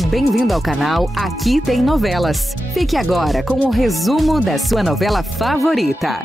Bem-vindo ao canal Aqui Tem Novelas. Fique agora com o resumo da sua novela favorita.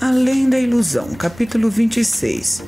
Além da ilusão, capítulo 26.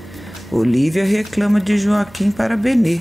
Olivia reclama de Joaquim para Benê.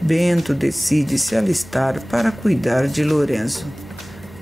Bento decide se alistar para cuidar de Lorenzo.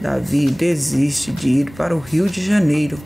Davi desiste de ir para o Rio de Janeiro.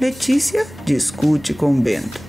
Letícia discute com Bento.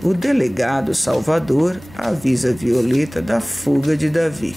O delegado Salvador avisa Violeta da fuga de Davi.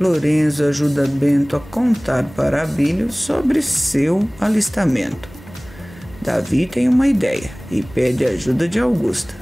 Lorenzo ajuda Bento a contar para Abílio sobre seu alistamento. Davi tem uma ideia e pede ajuda de Augusta.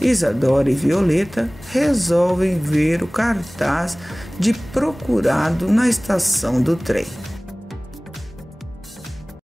Isadora e Violeta resolvem ver o cartaz de procurado na estação do trem.